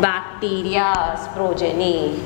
bacteria's progeny.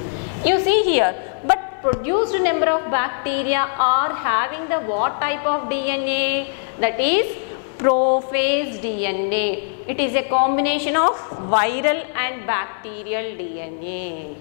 You see here, but produced number of bacteria are having the what type of DNA? That is prophage DNA. It is a combination of viral and bacterial DNA.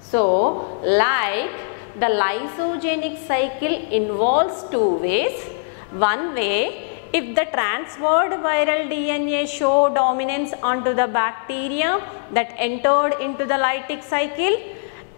So, like the lysogenic cycle involves two ways. One way, if the transferred viral DNA show dominance onto the bacteria that entered into the lytic cycle.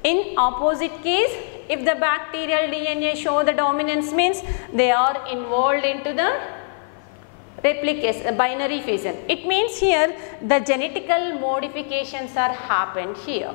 In opposite case, if the bacterial DNA show the dominance means they are involved into the replication, binary fission. It means here the genetical modifications are happened here.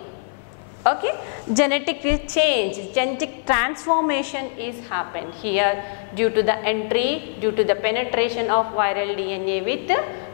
Okay, genetic change, genetic transformation is happened here due to the entry, due to the penetration of viral DNA with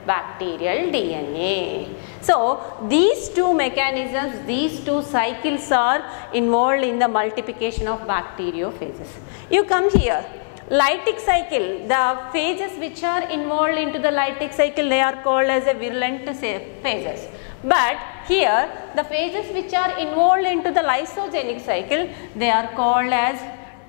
bacterial DNA. So, these two mechanisms, these two cycles are involved in the multiplication of bacteriophages. You come here, lytic cycle, the phages which are involved into the lytic cycle, they are called as a virulent phages. But here the phages which are involved into the lysogenic cycle, they are called as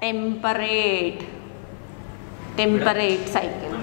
temperate, temperate cycle.